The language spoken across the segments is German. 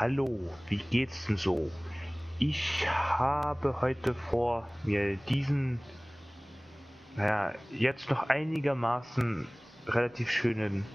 hallo, wie geht's denn so? Ich habe heute vor, mir diesen, naja, jetzt noch einigermaßen relativ schönen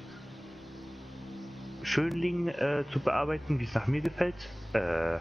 Schönling äh, zu bearbeiten, wie es nach mir gefällt. Äh,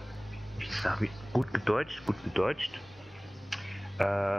wie es nach mir, gut gedeutscht, gut gedeutscht. Äh,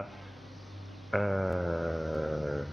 äh,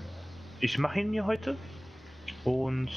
ich mache ihn mir heute und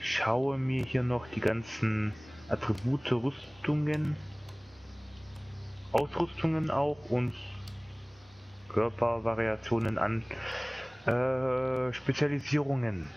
schaue mir hier noch die ganzen Attribute, Rüstungen, Ausrüstungen auch und Körpervariationen an. Äh, Spezialisierungen.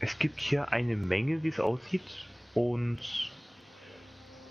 Es gibt hier eine Menge, wie es aussieht und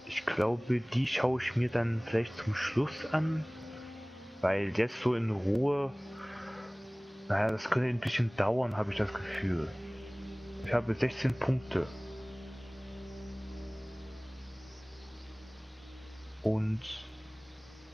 ich glaube, die schaue ich mir dann vielleicht zum Schluss an, weil jetzt so in Ruhe, naja, das könnte ein bisschen dauern, habe ich das Gefühl. Ich habe 16 Punkte. Und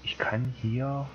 ich kann hier,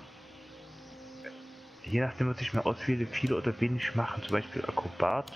je nachdem was ich mir auswähle, viel oder wenig machen. Zum Beispiel Akrobat,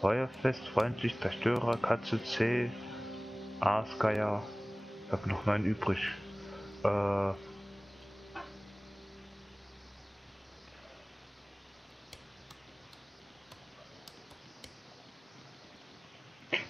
Feuerfest, freundlich, Zerstörer, Katze C, Aasgeier. Ich habe noch neun übrig. Äh,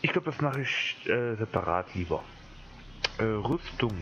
ich glaube, das mache ich äh, separat lieber. Äh, Rüstung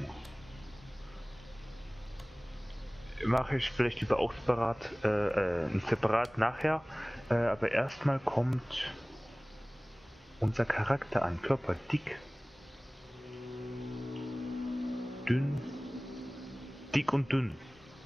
mache ich vielleicht lieber auch separat, äh, äh, separat nachher. Äh, aber erstmal kommt unser Charakter an. Körper dick, dünn, dick und dünn.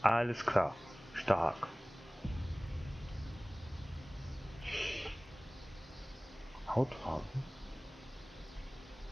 Alles klar. Stark. Hautfarbe.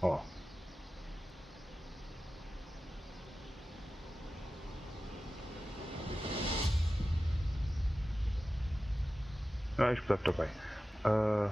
Oh. Ja, ich bleib dabei. Äh,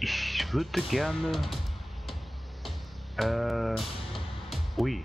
ich würde gerne... Äh, ui.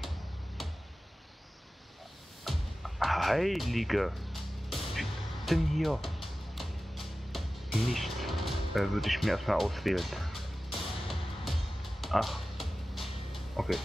Heilige. Denn hier? Nichts. Äh, würde ich mir erstmal auswählen. Ach. Okay.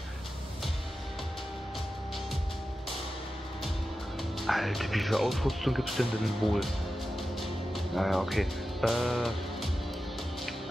Alter, wie viel Ausrüstung gibt es denn denn wohl? Naja, okay. Äh,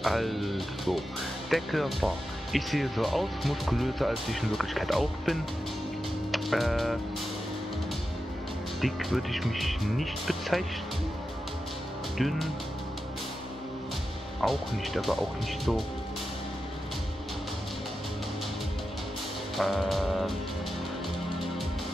also, der Körper. Ich sehe so aus, muskulöser als ich in Wirklichkeit auch bin. Äh, dick würde ich mich nicht bezeichnen. Dünn auch nicht, aber auch nicht so. Ähm,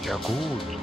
ja gut.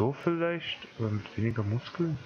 So vielleicht, aber mit weniger Muskeln.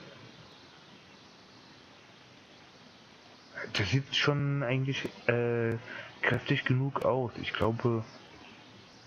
Das sieht schon eigentlich äh, kräftig genug aus. Ich glaube,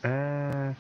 äh, ja,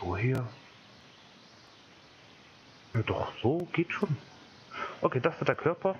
so hier. Ja, doch, so geht schon. Okay, das ist der Körper.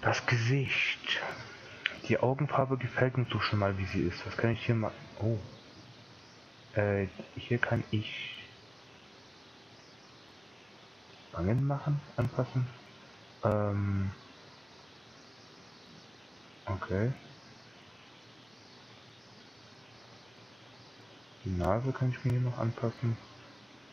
Das Gesicht. Die Augenfarbe gefällt mir so schon mal, wie sie ist. Was kann ich hier mal... Oh. Äh, hier kann ich Wangen machen, anpassen. Ähm, okay. Die Nase kann ich mir hier noch anpassen.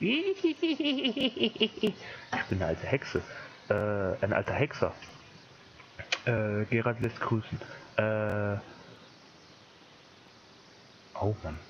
Ich bin eine alte Hexe. Äh, ein alter Hexer. Äh, Gerard lässt grüßen. Äh, oh Mann.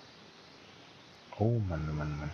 Oh Mann, oh Mann, Mann.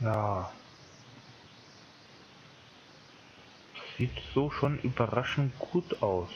Ja. sieht so schon überraschend gut aus.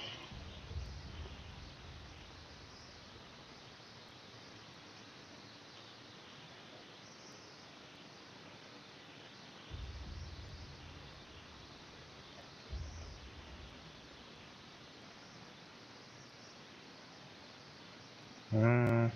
Hm,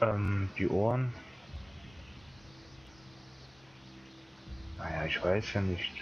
ähm, die Ohren. Naja, ich weiß ja nicht.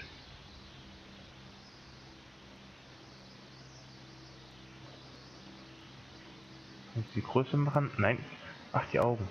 Die Größe machen? Nein. Ach, die Augen.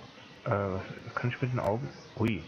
Äh, was kann ich mit den Augen? Ui.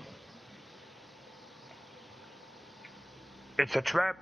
It's a trap!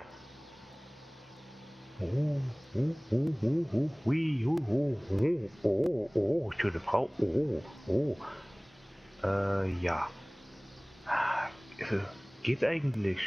Oh, oh, oh, oh, oh, hui, oh, oh, oh, oh, oh, schöne Frau. Oh, oh. Äh, ja. Also, geht's eigentlich?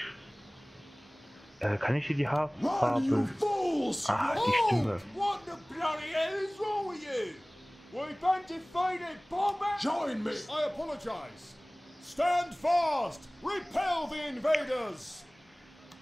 Äh, kann ich hier die Haarfarbe? Ah, die Stimme. We've been defeated, Bomber! Join me! I apologize. Stand fast! Repel the invaders!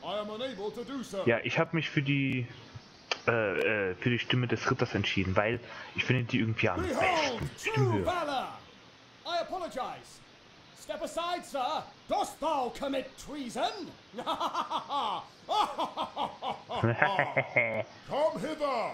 I am unable to do so. Ja, ich habe mich für die äh, äh, für die Stimme des Ritters entschieden, weil ich finde die irgendwie am Behold, besten. true Stimmhöhe. valor! I apologize. Step aside, sir. Dost thou commit treason? Come hither.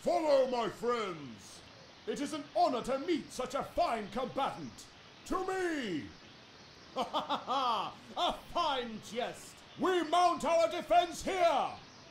Follow, my friends. It is an honor to meet such a fine combatant. To me. a fine jest. We mount our defense here.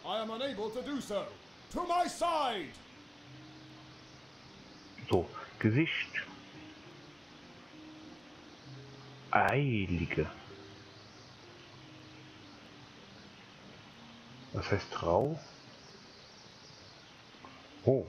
I am unable to do so. To my side. So, Gesicht. Eilige. Was heißt rau? Oh.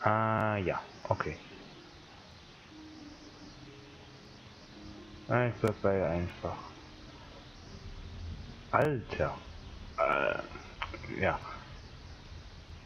Ah, ja, okay. Bleib bei einfach. Alter. Äh, ja.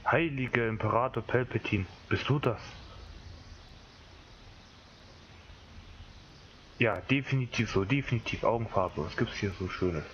Heilige Imperator Palpatine, bist du das? Ja, definitiv so, definitiv Augenfarbe. Was gibt's hier so Schönes?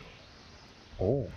Oh.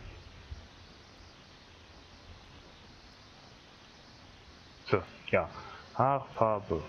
So, ja. Haarfarbe.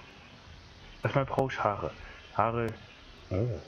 Erstmal brauche ich Haare. Haare. Oh.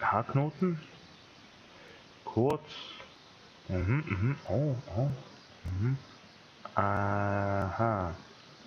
Haarknoten. Kurz. Mhm, mhm. Oh, oh. Mhm. Aha.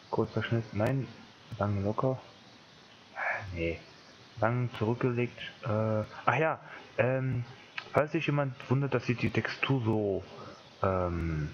Kurzer Schnitt. Nein. Lang locker. Äh, Nee. Lang zurückgelegt. Äh, ach ja. Ähm, falls sich jemand wundert, dass sie die Textur so ähm,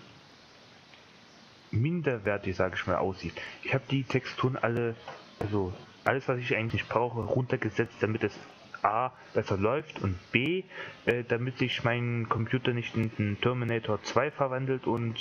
minderwertig, sage ich mal, aussieht. Ich habe die Texturen alle, also alles, was ich eigentlich brauche, runtergesetzt, damit es A besser läuft und B, äh, damit sich mein Computer nicht in den Terminator 2 verwandelt und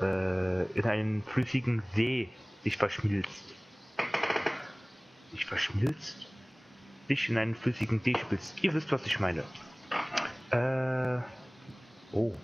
äh, in einen flüssigen See sich verschmilzt. Sich verschmilzt? Sich in einen flüssigen See spitzt. Ihr wisst, was ich meine. Äh. Oh,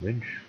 Mensch.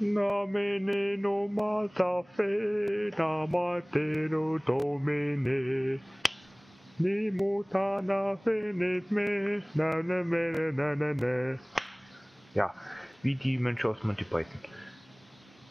Namene no masafe namate no domine Ni mutana finet me na na na na na na Ja, wie die Mönche aus Monty Python.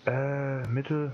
Äh, Mittel.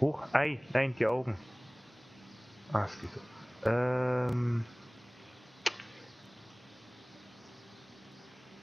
Hoch. Ei, nein, die Augen. Ah, es geht so. Ähm.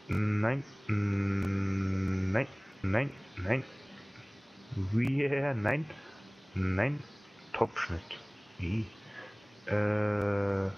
Nein, mm, nein, nein, nein. Wir, nein, nein. Topfschnitt. Wie? Äh,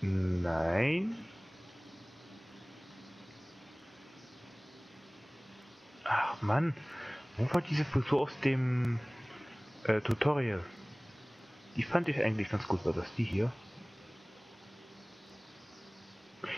nein. Ach Mann, wo war diese Frisur aus dem äh, Tutorial? Die fand ich eigentlich ganz gut. War das die hier?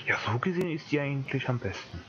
Ja, so gesehen ist die eigentlich am besten.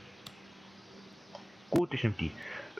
Gut, ich nehme die.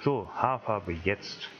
So, Haarfarbe jetzt.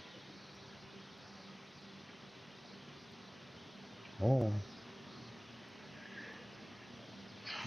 Oh.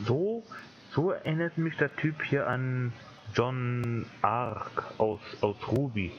So, so erinnert mich der Typ hier an John Ark aus, aus Ruby.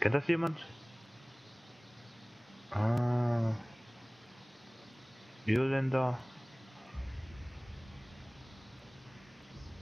Kennt das jemand? Ah. Irländer.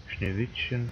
Schneewittchen.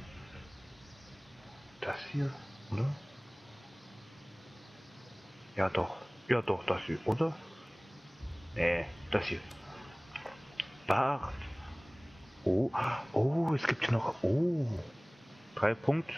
Das hier, oder? Ja doch. Ja doch, das hier, oder? Nee, das hier. Bart. Oh, oh, es gibt noch. Oh. Drei Punkt.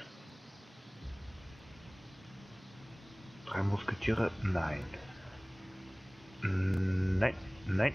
Drei Musketiere? Nein. Nein, nein,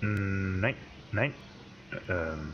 nein, nein. Ähm.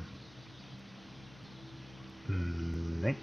Nein.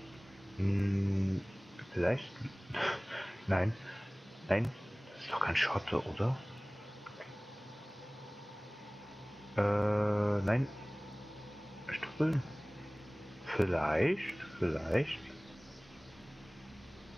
Vielleicht. Nein. Nein. Das ist doch kein Schotte, oder? Äh, nein. Stoppeln. Vielleicht, vielleicht.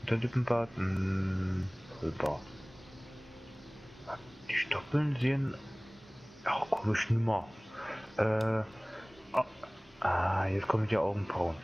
Der Lippenbart, Vollbart. Die Stoppeln sehen auch komisch nimmer. Äh, oh, ah, jetzt kommen die Augenbrauen.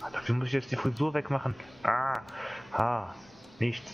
Ah, dafür muss ich jetzt die Frisur wegmachen. Ah, ha, nichts.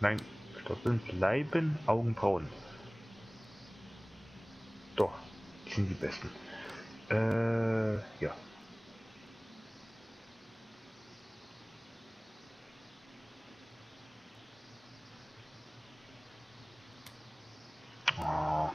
Nein, Stoppeln bleiben, Augenbrauen. Doch, die sind die besten. Äh, ja. Oh.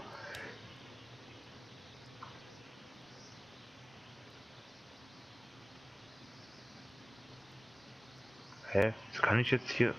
Hä? Das kann ich jetzt hier...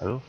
Hallo?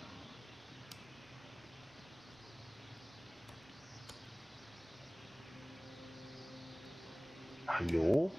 Hallo?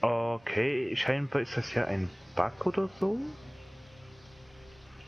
Okay, scheinbar ist das ja ein Bug oder so.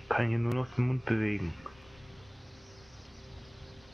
Kann hier nur noch den Mund bewegen.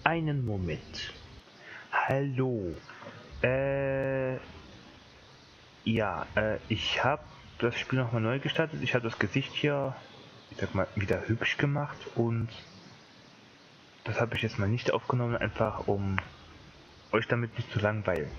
Einen Moment. Hallo. Äh, ja, äh, ich habe das Spiel nochmal neu gestartet. Ich habe das Gesicht hier, ich sag mal, wieder hübsch gemacht und das habe ich jetzt mal nicht aufgenommen, einfach um euch damit nicht zu langweilen.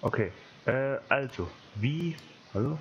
Okay, äh, also, wie, hallo,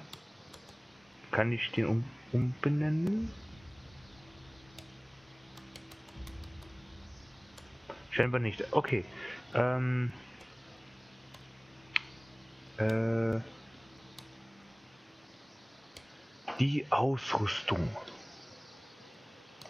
kann ich den um, umbenennen? Scheinbar nicht. Okay. Ähm. Äh. Die Ausrüstung.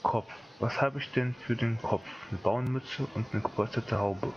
Kopf. Was habe ich denn für den Kopf? Eine Bauernmütze und eine gepolsterte Haube.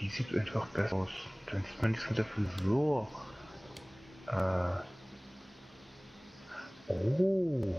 Die sieht einfach besser aus. Dann sieht man nichts mit der Frisur. Äh. Oh.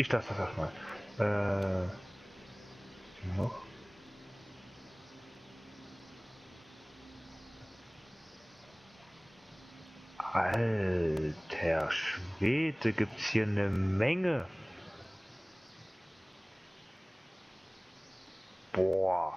Ich lasse das erstmal. Äh. Noch. Alter Schwede, gibt's hier eine Menge. Boah.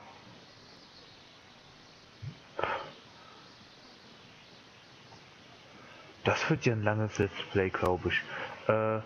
Das wird ja ein langes Let's Play, glaube ich. Äh,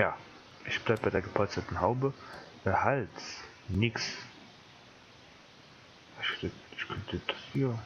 ja, ich bleib bei der gepolsterten Haube. Der Hals, nix. Ich, ich könnte das hier.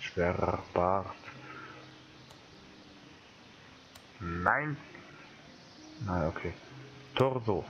Schwerer Bart. Nein. Na, okay. Torso.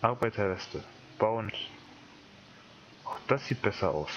Arbeiterweste. Bauen. Das sieht besser aus.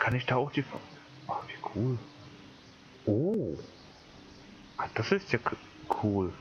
Kann ich da auch die... Ach, wie cool. Oh. Ach, das ist ja cool.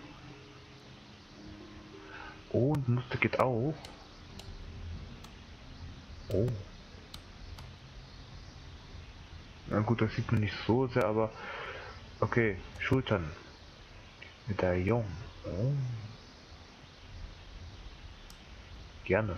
Oh, und Muster geht auch. Oh. Na gut, das sieht man nicht so sehr, aber... Okay, Schultern. Medaillon. Oh. Gerne.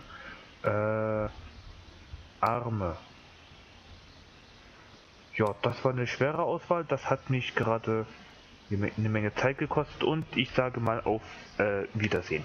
Äh, Arme. Ja, das war eine schwere Auswahl. Das hat mich gerade eine Menge Zeit gekostet und ich sage mal auf äh, Wiedersehen.